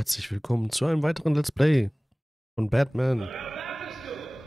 Herzlich willkommen zu einem weiteren Let's Play von Batman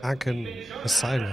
Arkham Asylum.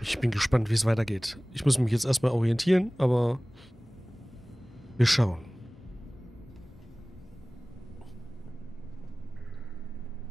Ich bin gespannt, wie es weitergeht. Ich muss mich jetzt erstmal orientieren, aber wir schauen.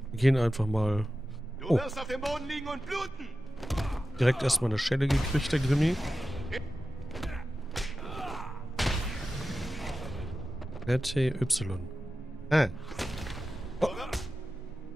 Wir gehen einfach mal... Oh. Direkt erstmal eine Schelle gekriegt, der Grimmi. RTY. Ah. Oh.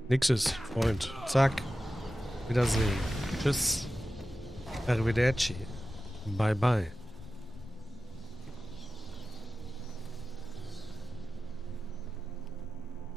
Nixes, Freund. Zack. Wiedersehen. Tschüss. Arrivederci. Bye bye.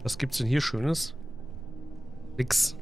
Was gibt's denn hier Schönes? Nix.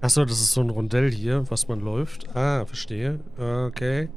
Achso, das ist so ein Rondell hier, was man läuft. Ah, verstehe. Okay.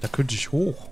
Da könnte ich hoch.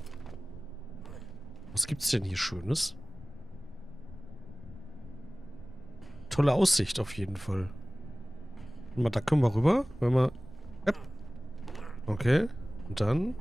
Was gibt's denn hier Schönes? Tolle Aussicht auf jeden Fall. Mal, da können wir rüber, wenn wir... Okay. Und dann...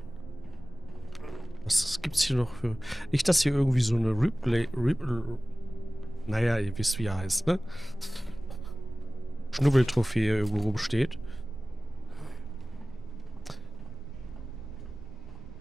Was gibt's hier noch für... Nicht, dass hier irgendwie so eine Replay... Replay naja, ihr wisst, wie er heißt, ne? Schnubbeltrophäe irgendwo rumsteht.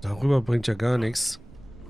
Darüber bringt ja gar nichts.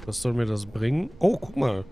Was soll mir das bringen? Oh, guck mal.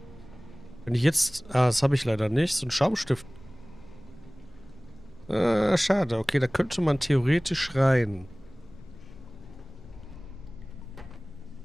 Wenn ich jetzt... Ah, das habe ich leider nicht. So ein Schaumstift. Ah, schade. Okay, da könnte man theoretisch rein.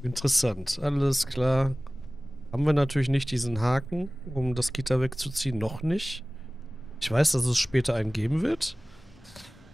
Interessant. Alles klar. Haben wir natürlich nicht diesen Haken, um das Gitter wegzuziehen. Noch nicht. Ich weiß, dass es später einen geben wird.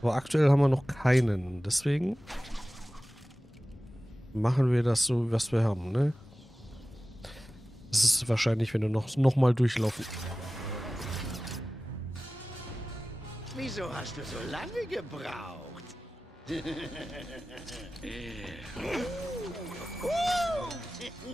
Aber aktuell haben wir noch keinen. Deswegen machen wir das so, was wir haben, ne? Das ist wahrscheinlich, wenn du noch, noch mal durchlaufen. Wieso hast du so lange gebraucht?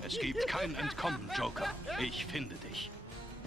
Es gibt kein Entkommen, Joker. Ich finde dich.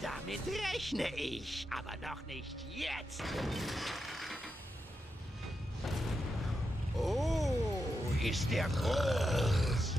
Damit rechne ich, aber noch nicht jetzt. Oh, ist der groß.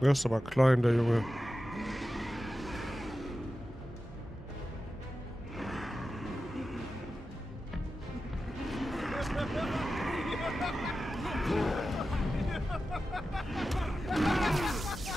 Der ist aber klein, der Junge.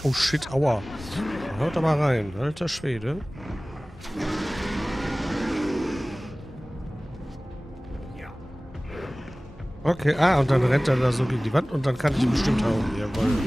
Oh shit, aua. Hört aber rein, alter Schwede. Okay, ah, und dann rennt er da so gegen die Wand und dann kann ich bestimmt hauen. Jawohl.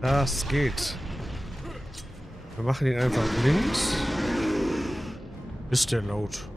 Das geht. Wir machen ihn einfach links. Ist der laut.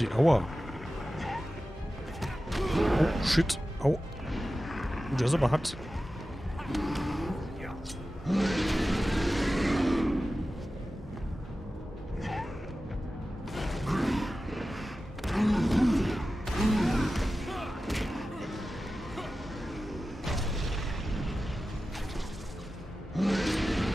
Upsi, aua. Oh, shit. Au. Der ist aber hart.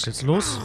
Was ist jetzt los?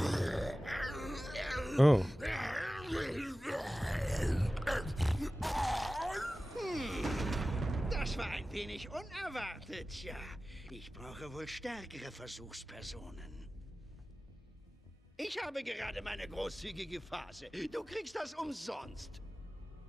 Oh. Das war ein wenig unerwartet, ja. Ich brauche wohl stärkere Versuchspersonen. Ich habe gerade meine großzügige Phase. Du kriegst das umsonst.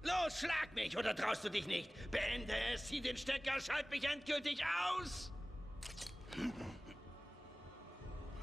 Los, schlag mich, oder traust du dich nicht? Beende es, zieh den Stecker, schalt mich endgültig aus!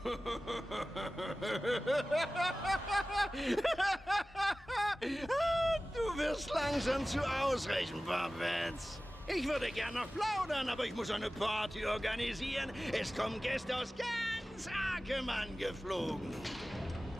Du wirst langsam zu ausrechenbar, Vance. Ich würde gern noch plaudern, aber ich muss eine Party organisieren. Es kommen Gäste aus ganz Arkham angeflogen.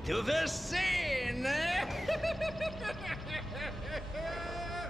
Du wirst sehen, ne?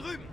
drüben.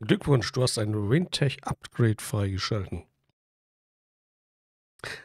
Glückwunsch, du hast ein Wintech Upgrade freigeschalten.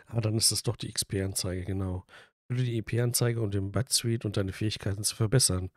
Aber dann ist das doch die XP-Anzeige, genau. Fülle die EP-Anzeige und den Bat-Suite und deine Fähigkeiten zu verbessern.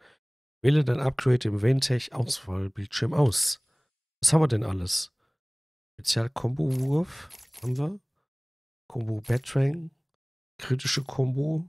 Wähle dein Upgrade im Wintech Auswahlbildschirm aus. Was haben wir denn alles? Spezial-Kombo-Wurf haben wir. Combo Batrang. Kritische Combo.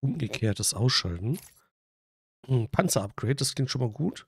Umgekehrtes Ausschalten. Hm, Panzer-Upgrade, das klingt schon mal gut.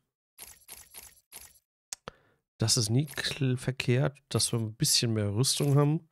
Das ist nie verkehrt, dass wir ein bisschen mehr Rüstung haben.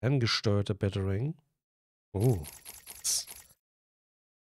Ferngesteuerter Battering. Oh.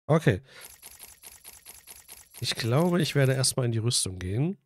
Okay. Ich glaube, ich werde erstmal in die Rüstung gehen.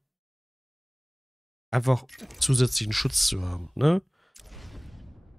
Einfach zusätzlichen Schutz zu haben, ne?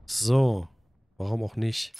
So. Warum auch nicht?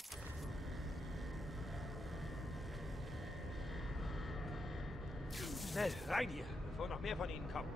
Schnell, rein hier, bevor noch mehr von ihnen kommen.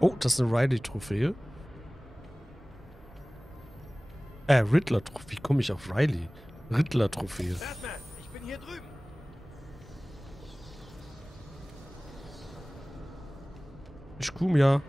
Oh, das ist eine Riley-Trophäe. Äh, Riddler-Trophäe. Wie komme ich auf Riley? Riddler-Trophäe. Batman, ich bin hier drüben. Ich komme ja.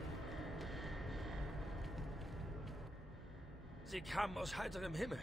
Sie kamen aus heiterem Himmel.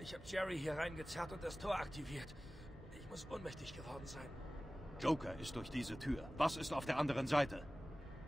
Ich habe Jerry hier reingezerrt und das Tor aktiviert. Ich muss ohnmächtig geworden sein. Joker ist durch diese Tür. Was ist auf der anderen Seite?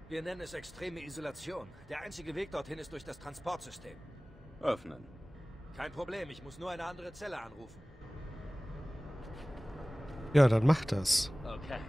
Wir nennen es extreme Isolation. Der einzige Weg dorthin ist durch das Transportsystem. Öffnen. Kein Problem, ich muss nur eine andere Zelle anrufen. Ja, dann mach das. Okay.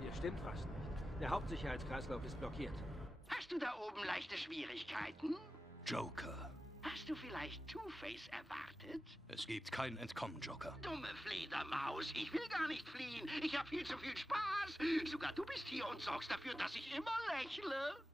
Hier stimmt was nicht. Der Hauptsicherheitskreislauf ist blockiert. Hast du da oben leichte Schwierigkeiten? Joker. Hast du vielleicht Two-Face erwartet? Es gibt kein Entkommen, Joker. Dumme Fledermaus, ich will gar nicht fliehen. Ich habe viel zu viel Spaß. Sogar du bist hier und sorgst dafür, dass ich immer lächle.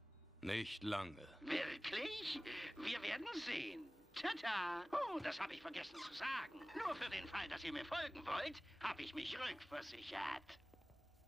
Nicht lange. Wirklich? Wir werden sehen. Tata! Oh, das habe ich vergessen zu sagen. Nur für den Fall, dass ihr mir folgen wollt, habe ich mich rückversichert.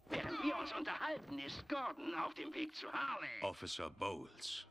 Während wir uns unterhalten, ist Gordon auf dem Weg zu Harley. Officer Bowles.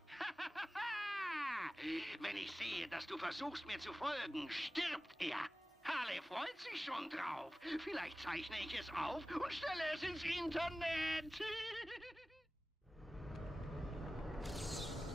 Wenn ich sehe, dass du versuchst, mir zu folgen, stirbt er. Harley freut sich schon drauf. Vielleicht zeichne ich es auf und stelle es ins Internet.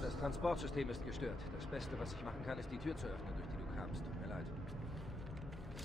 Das Transportsystem ist gestört. Das Beste, was ich machen kann, ist die Tür zu öffnen, durch die du kamst. Tut mir leid.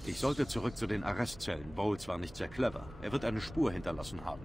Ich sollte zurück zu den Arrestzellen. Bowles war nicht sehr clever. Er wird eine Spur hinterlassen haben.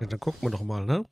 Ja, dann gucken wir doch mal, ne?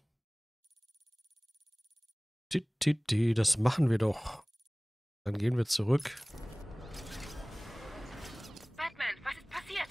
Das machen wir doch. Dann gehen wir zurück. Batman, was ist passiert?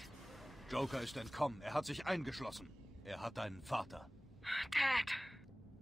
Joker ist entkommen. Er hat sich eingeschlossen. Er hat deinen Vater. Dad.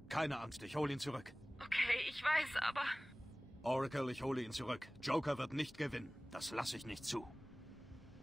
Keine Angst, ich hole ihn zurück. Okay, ich weiß, aber... Oracle, ich hole ihn zurück. Joker wird nicht gewinnen. Das lasse ich nicht zu.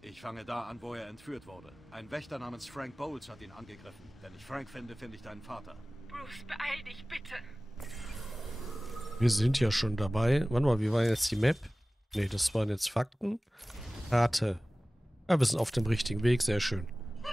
Ich fange da an, wo er entführt wurde. Ein Wächter namens Frank Bowles hat ihn angegriffen. Wenn ich Frank finde, finde ich deinen Vater. Bruce, beeil dich, bitte. Wir sind ja schon dabei. Warte mal, wie war jetzt die Map? Ne, das waren jetzt Fakten. Karte. Ja, wir sind auf dem richtigen Weg, sehr schön.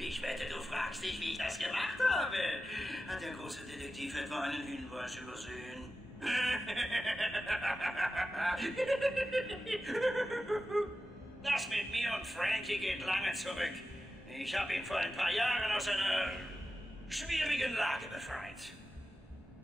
Ich wette, du fragst dich, wie ich das gemacht habe. Hat der große Detektiv etwa einen Hinweis übersehen? Das mit mir und Frankie geht lange zurück. Ich habe ihn vor ein paar Jahren aus einer schwierigen Lage befreit.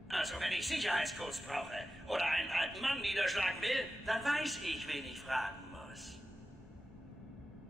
Also wenn ich Sicherheitscodes brauche oder einen alten Mann niederschlagen will, dann weiß ich, wen ich fragen muss.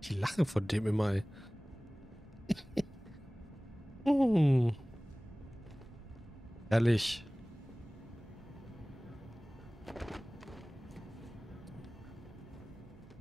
Die lachen von dem immer. hm. Herrlich.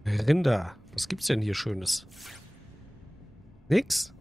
Rinder. Was gibt's denn hier Schönes? Nix?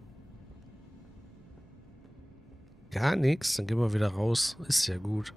gar nichts, dann gehen wir wieder raus. Ist ja gut.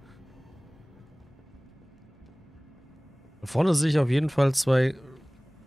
Da vorne sehe ich auf jeden Fall zwei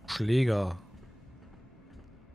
Schläger.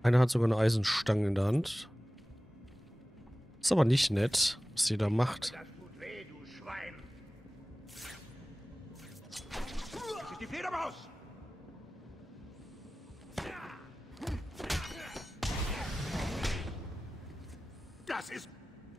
Einer hat sogar eine Eisenstange in der Hand. Ist aber nicht nett, was sie da macht.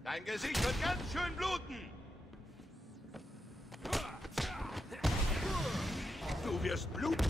Dein Gesicht wird ganz schön bluten. Du wirst bluten.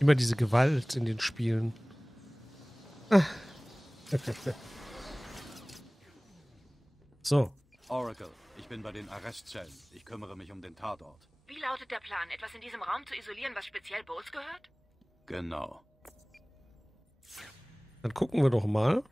Immer diese Gewalt in den Spielen. so, Oracle, ich bin bei den Arrestzellen. Ich kümmere mich um den Tatort. Wie lautet der Plan? Etwas in diesem Raum zu isolieren, was speziell Bowles gehört? Genau. dann gucken wir doch mal,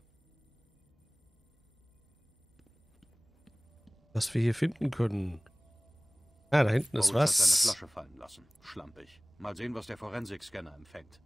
was wir hier finden können. Ah, da hinten ist Bowles hat seine was. Flasche fallen lassen. Schlampig. Mal sehen, was der Forensikscanner empfängt.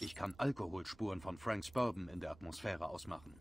Ich kann Alkoholspuren von Franks Bourbon in der Atmosphäre ausmachen.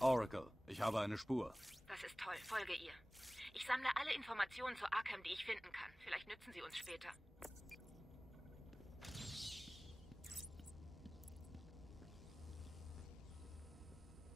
Oracle, ich habe eine Spur. Das ist toll. Folge ihr. Ich sammle alle Informationen zu Arkham, die ich finden kann. Vielleicht nützen sie uns später.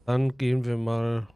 Dann gehen wir mal.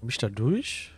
Komm ich da durch?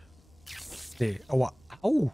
Nee, aua. Au!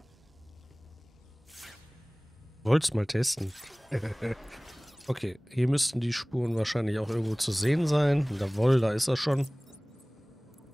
Wollt's mal testen. okay, hier müssten die Spuren wahrscheinlich auch irgendwo zu sehen sein. Jawohl, da ist er schon.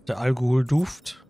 Der Alkoholduft.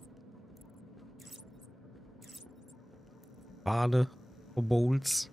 Bade. Bowls.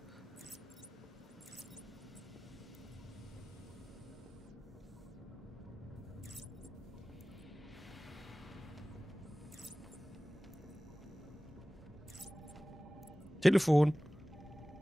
Telefon.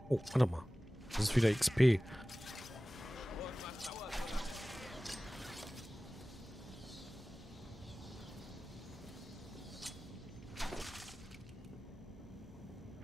Oh, warte mal. Das ist wieder XP.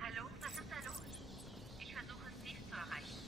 Hallo, was ist da los? Ich versuche Steve zu erreichen.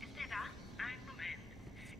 Ist er da? Einen Moment.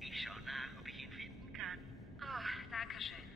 Ich schaue nach, ob ich ihn finden kann. Oh, danke schön.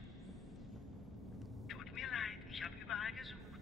Tut mir leid, ich habe überall gesucht.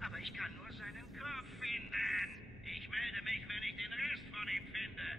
Aber ich kann nur seinen Kopf finden. Ich melde mich, wenn ich den Rest von ihm finde.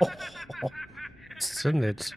Oh, ja nett.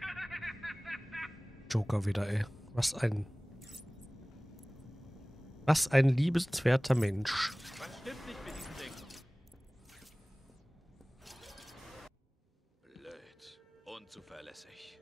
Joker wieder, ey. Was ein... Was ein liebenswerter Mensch. Was stimmt nicht mit diesem Ding? Blöd. Unzuverlässig.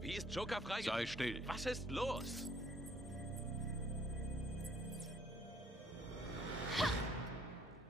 Wie ist Joker frei? Sei still. Was ist los?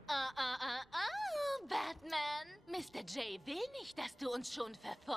Ah, ah, ah, ah, Batman. Mr. J will nicht, dass du uns schon verfolgst.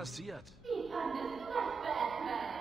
Passiert? Wie fandest du das, Batman?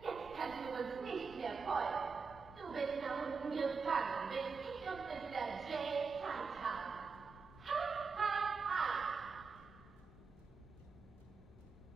Jetzt kannst du uns nicht mehr folgen. Du bist da unten gefangen, bis ich und Mr. J Zeit haben. Ha, ha, ha.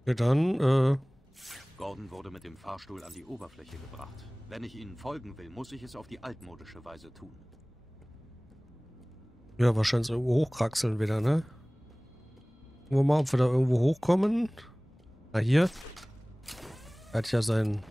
Ja, dann, äh... Gordon wurde mit dem Fahrstuhl an die Oberfläche gebracht. Wenn ich ihnen folgen will, muss ich es auf die altmodische Weise tun. Ja, wahrscheinlich irgendwo hochkraxeln wieder, ne? Gucken wir mal, ob wir da irgendwo hochkommen. Na, hier. Er hat ja sein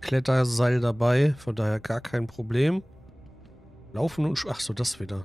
Kletterseil dabei, von daher gar kein Problem. Laufen und... Ach so, das wieder.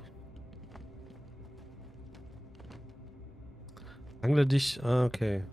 Angle dich... Ah, okay.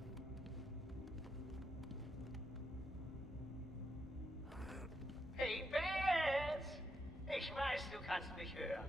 Hey, Beth! Ich weiß, du kannst mich hören.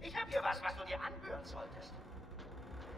Ich habe hier was, was du dir anhören solltest.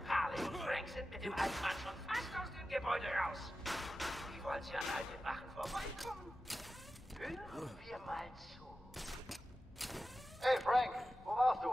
Harley und Frank sind mit dem alten Mann schon Gebäude raus. Wie wollen sie an all den Wachen vorbeikommen? Hören wir mal zu. Hey Frank, wo warst du?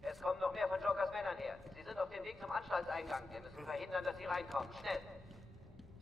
Es kommen noch mehr von Jokers Männern her. Sie sind auf dem Weg zum Anstaltseingang. Wir müssen verhindern, dass sie reinkommen. Schnell.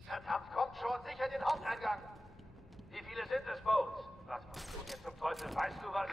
Verdammt, kommt schon, sicher den Haupteingang. Wie viele sind es, Bowles? Was machst du hier zum Teufel? Weißt du was?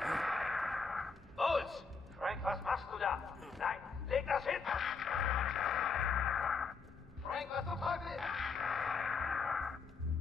Bowles! Frank, was machst du da? Nein, leg das hin! Frank, was zum Teufel?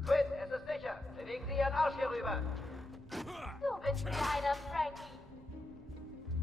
Quinn, es ist sicher. Bewegen Sie Ihren Arsch hier rüber. Du bist wieder einer, Frankie.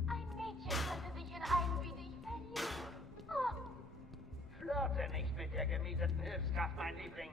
Ein Mädchen könnte sich in einen wie dich verlieben. Oh, Flirte nicht mit der gemieteten Hilfskraft, mein Liebling.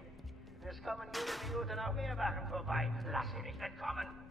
Es kommen jede Minute noch mehr Wachen vorbei. Lass sie nicht entkommen.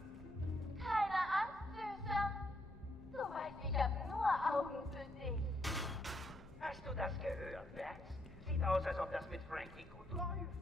Aus, als ob das mit Frankie gut läuft.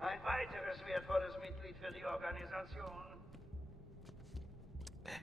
Ein weiteres wertvolles Mitglied für die Organisation.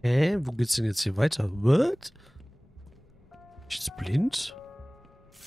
Hä? Wo geht's denn jetzt hier weiter? What? Ich jetzt blind?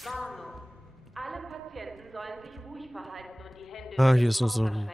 Warnung. Alle Patienten sollen sich ruhig verhalten und die Hände Ah, hier ist noch so ein-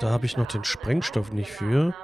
Da habe ich noch den Sprengstoff nicht für.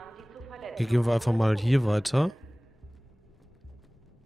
Hier gehen wir einfach mal hier weiter.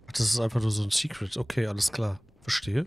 Ach, das ist einfach nur so ein Secret. Okay, alles klar. Verstehe.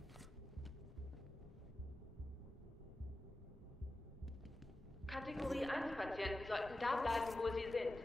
Kategorie 1 Patienten sollten da bleiben, wo sie sind.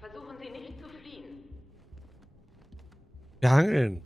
Versuchen Sie nicht zu fliehen. Wir hangeln.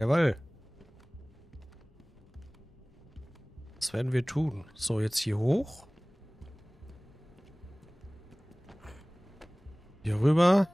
Jawoll. Das werden wir tun. So, jetzt hier hoch. Hier rüber.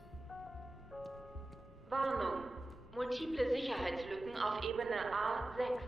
Warnung. Multiple Sicherheitslücken auf Ebene A6.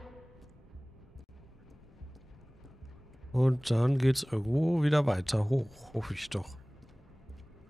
Und dann geht's irgendwo wieder weiter hoch. Hoffe ich doch.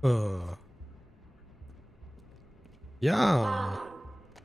Äh. Ja. Warnung.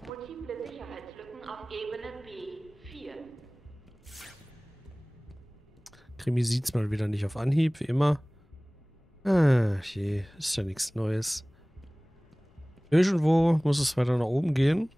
Multiple Sicherheitslücken auf Ebene B4. Krimi sieht's mal wieder nicht auf Anhieb, wie immer. Ah, je, ist ja nichts Neues. Irgendwo muss es weiter nach oben gehen.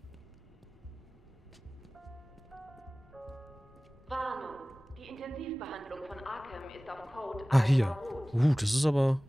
Warnung. Die Intensivbehandlung von Arkham ist auf Code Ah, hier. Uh, das ist aber ein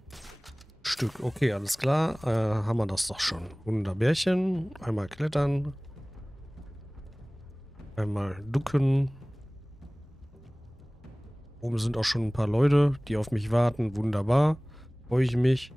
Stück. Okay, alles klar. Äh, haben wir das doch schon. Wunderbärchen. Einmal klettern. Einmal ducken. Oben sind auch schon ein paar Leute, die auf mich warten. Wunderbar. Freue ich mich.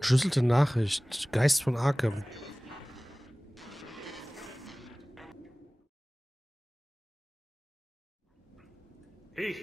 Schlüsselte Nachricht. Geist von Arkham.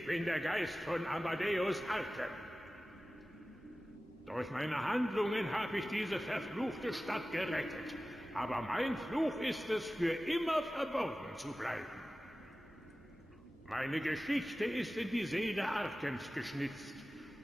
Ich bin der Geist von Amadeus Arkham. Durch meine Handlungen habe ich diese verfluchte Stadt gerettet. Aber mein Fluch ist es, für immer verborgen zu bleiben. Meine Geschichte ist in die Seele Arkhams geschnitzt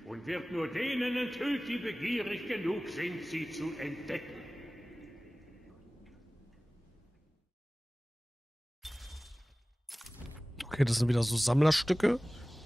und wird nur denen enthüllt, die begierig genug sind, sie zu entdecken. Okay, das sind wieder so Sammlerstücke.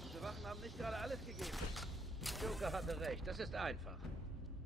Diese Wachen haben nicht gerade alles gegeben. Joker hatte recht, das ist einfach.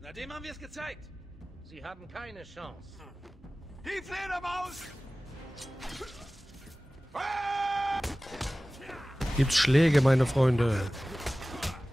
Na, dem haben wir es gezeigt. Sie haben keine Chance. Die Fledermaus! Gibt's Schläge, meine Freunde.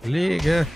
Schläge.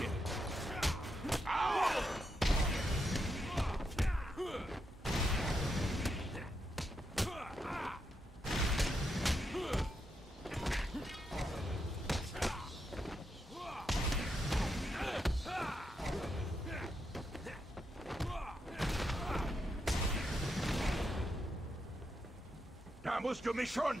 Musst du mich schon.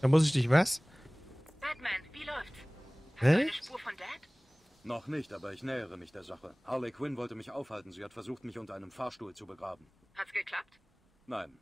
Da muss ich dich was? Batman, wie läuft's? Hä? Eine Spur von Dad? Noch nicht, aber ich nähere mich der Sache. Harley Quinn wollte mich aufhalten. Sie hat versucht, mich unter einem Fahrstuhl zu begraben. Hat's geklappt? Nein.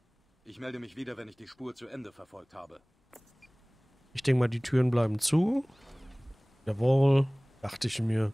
Ich melde mich wieder, wenn ich die Spur zu Ende verfolgt habe. Ich denke mal, die Türen bleiben zu. Jawohl, dachte ich mir.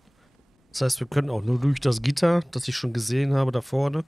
Das heißt, wir können auch nur durch das Gitter, das ich schon gesehen habe da vorne.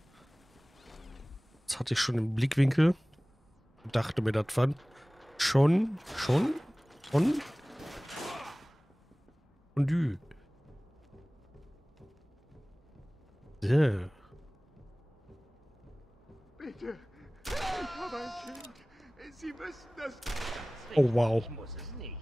Das hatte ich schon im Blickwinkel. Dachte mir, das fand. Schon, schon, schon. Und du. So. Bitte. Ich habe ein Kind. Sie müssen das... Oh wow. Ich muss es nicht.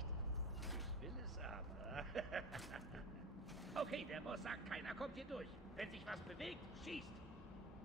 okay, der Boss sagt, keiner kommt hier durch. Wenn sich was bewegt, schießt.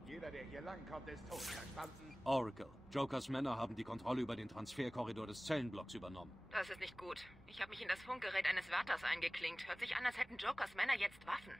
Jeder, der hier langkommt, ist tot. Verstanden? Oracle, Jokers Männer haben die Kontrolle über den Transferkorridor des Zellenblocks übernommen. Das ist nicht gut. Ich habe mich in das Funkgerät eines Wärters eingeklinkt. Hört sich an, als hätten Jokers Männer jetzt Waffen.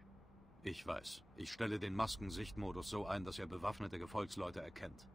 Ich weiß. Ich stelle den Maskensichtmodus so ein, dass er bewaffnete Gefolgsleute erkennt.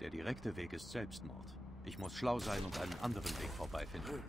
Der direkte Weg ist Selbstmord. Ich muss schlau sein und einen anderen Weg vorbeifinden.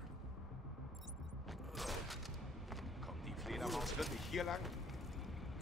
Kommt die Fledermaus wirklich hier lang?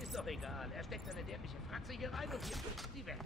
Ist doch egal. Er steckt seine dämliche Fratze hier rein und wir flutzen sie weg.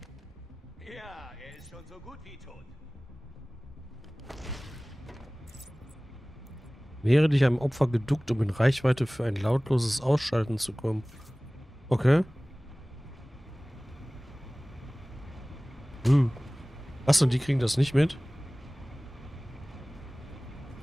Ja, er ist schon so gut wie tot. Wäre dich einem Opfer geduckt, um in Reichweite für ein lautloses Ausschalten zu kommen. Okay. Hm. Was, und die kriegen das nicht mit?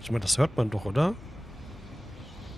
Ich meine, das hört man doch, oder?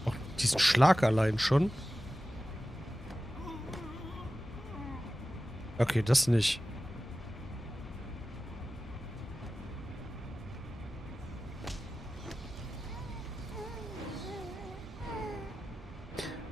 Auch diesen Schlag allein schon. Okay, das nicht.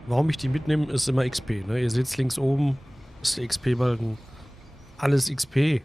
Warum ich die mitnehme, ist immer XP. Ne? Ihr seht es links oben, ist der XP-Balken. Alles XP.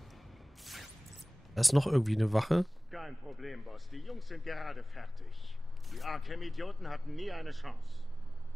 Da ist noch irgendwie eine Wache. Kein Problem, Boss. Die Jungs sind gerade fertig. Die Arkham-Idioten hatten nie eine Chance.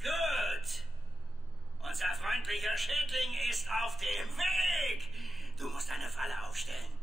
Gut. Unser freundlicher Schädling ist auf dem Weg. Du musst eine Falle aufstellen.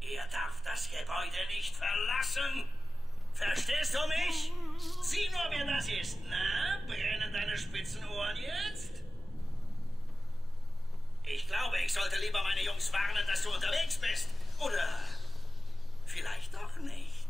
Er darf das Gebäude nicht verlassen. Verstehst du mich? Sieh nur, wer das ist, na? Brennen deine spitzen Ohren jetzt? Ich glaube, ich sollte lieber meine Jungs warnen, dass du unterwegs bist. Oder vielleicht doch nicht.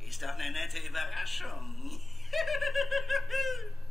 Ist doch eine nette Überraschung.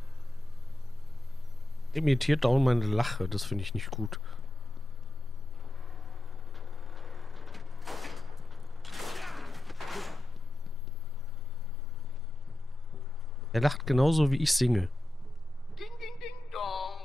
Imitiert dauernd meine Lache. Das finde ich nicht gut. Er lacht genauso wie ich singe. Ding, ding, ding, dong.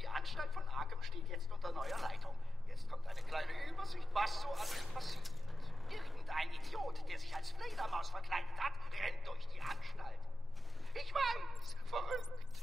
Die Anstalt von Arkham steht jetzt unter neuer Leitung. Jetzt kommt eine kleine Übersicht, was so alles passiert. Irgendein Idiot, der sich als Fledermaus verkleidet hat, rennt durch die Anstalt. Ich weiß, verrückt.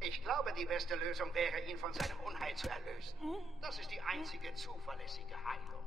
Ich glaube, die beste Lösung wäre, ihn von seinem Unheil zu erlösen. Das ist die einzige zuverlässige Heilung.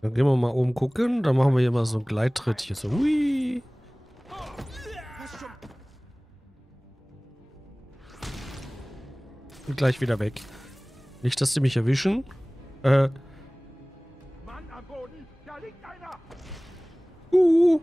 Dann gehen wir mal oben gucken. Dann machen wir hier mal so einen Gleittritt hier. So, hui. Und gleich wieder weg. Nicht, dass sie mich erwischen. Äh. Mann am Boden, da liegt einer! Uh.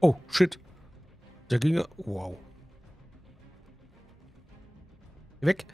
Oh, shit. Der ging ja... Wow. Weg.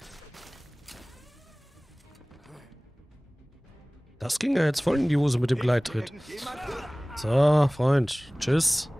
Das ging ja jetzt voll in die Hose mit dem Gleittritt. So, Freund. Tschüss.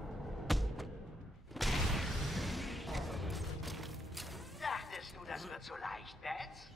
Dachtest du, das wird so leicht, Bats?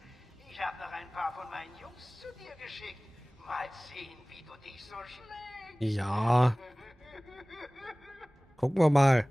Ich habe noch ein paar von meinen Jungs zu dir geschickt. Mal sehen, wie du dich so schlägst. Ja. Gucken wir mal.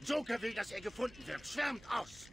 Joker will, dass er gefunden wird. Schwärmt aus.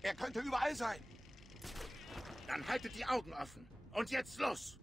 Er könnte überall sein. Dann haltet die Augen offen. Und jetzt los!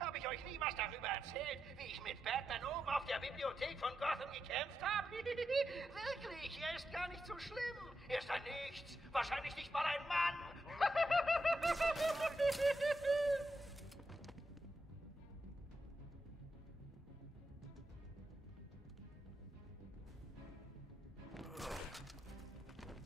Habe ich euch nie was darüber erzählt, wie ich mit Batman oben auf der Bibliothek von Gotham gekämpft habe? Wirklich, er ist gar nicht so schlimm. Er ist ein Nichts. Wahrscheinlich nicht mal ein Mann.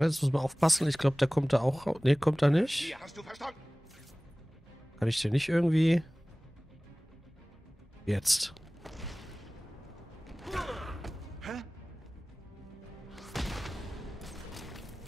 Jetzt muss man aufpassen. Ich glaube, der kommt da auch raus. Nee, kommt da nicht. Kann ich den nicht irgendwie... Jetzt.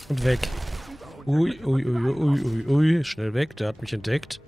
Und weg. Ui, ui, ui, ui, ui, ui. Schnell weg. Der hat mich entdeckt.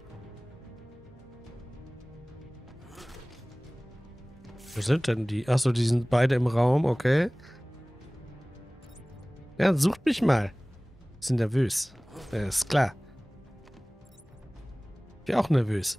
Wo sind denn die? Achso, die sind beide im Raum. Okay. Ja, sucht mich mal. Sind nervös. Ist klar. Ich bin auch nervös.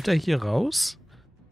Und er hier raus?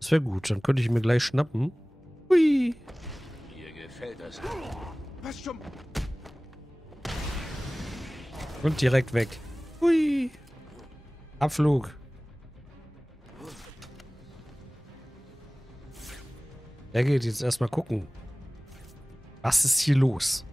Das wäre gut, dann könnte ich ihn mir gleich schnappen. Hui. Mir gefällt das. Was zum... Und direkt weg. Hui. Abflug. Er geht jetzt erstmal gucken. Was ist hier los?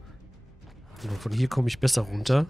Und von hier komme ich besser runter.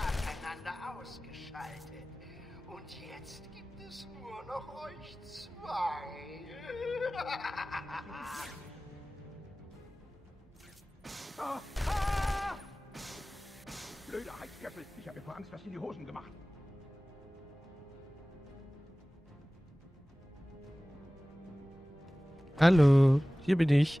Hier bin ich.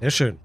Sehr schön.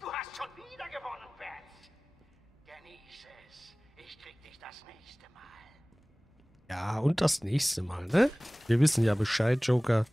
Du hast schon wieder gewonnen, Bats. Genieße es. Ich krieg dich das nächste Mal. Ja, und das nächste Mal, ne? Wir wissen ja Bescheid, Joker.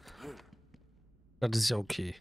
Das ist ja okay.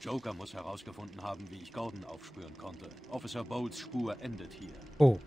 Joker muss herausgefunden haben, wie ich Gordon aufspüren konnte. Officer Bowles Spur endet hier. Oh.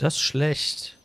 Das ist schlecht.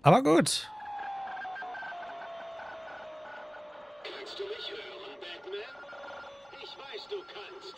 Aber gut. Kannst du mich hören, Batman? Ich weiß, du kannst.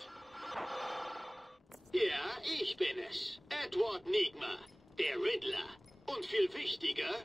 Ja, ich bin es. Edward Nigma, der Riddler. Und viel wichtiger,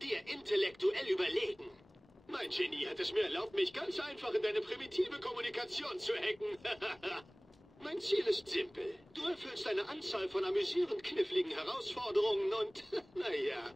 dir intellektuell überlegen. Mein Genie hat es mir erlaubt, mich ganz einfach in deine primitive Kommunikation zu hacken. mein Ziel ist simpel. Du erfüllst eine Anzahl von amüsierend kniffligen Herausforderungen und, naja,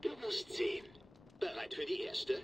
du wirst sehen. Bereit für die erste?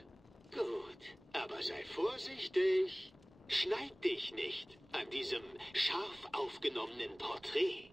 Gut, aber sei vorsichtig. Schneid dich nicht an diesem scharf aufgenommenen Porträt.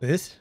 Was?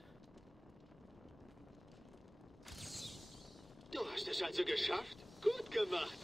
Du hast es also geschafft? Gut gemacht.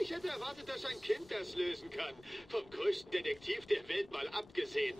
Ich hätte erwartet, dass ein Kind das lösen kann. Vom größten Detektiv der Welt mal abgesehen.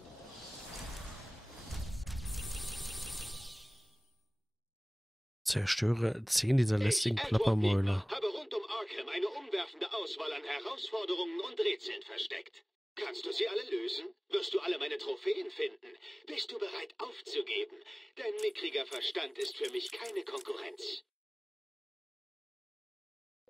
Zerstöre 10 dieser lästigen Ich. Nigma, habe rund um Arkham eine umwerfende Auswahl an Herausforderungen und Rätseln versteckt. Kannst du sie alle lösen? Wirst du alle meine Trophäen finden? Bist du bereit aufzugeben? Dein mickriger Verstand ist für mich keine Konkurrenz.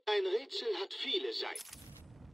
Ein Rätsel hat viele Seiten.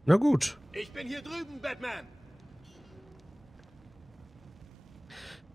Na gut. Ich bin hier drüben, Batman.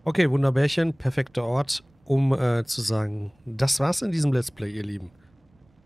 Okay, Wunderbärchen, perfekter Ort, um äh, zu sagen, das war's in diesem Let's Play, ihr Lieben.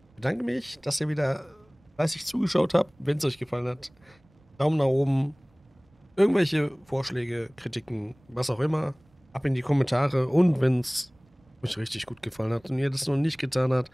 Ich bedanke mich, dass ihr wieder fleißig zugeschaut habt. Wenn es euch gefallen hat, Daumen nach oben. Irgendwelche Vorschläge, Kritiken, was auch immer, ab in die Kommentare. Und wenn es euch richtig gut gefallen hat und ihr das noch nicht getan habt,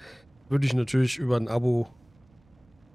würde ich natürlich über ein Abo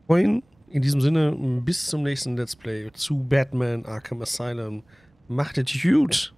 freuen. In diesem Sinne, bis zum nächsten Let's Play zu Batman Arkham Asylum. Macht es gut!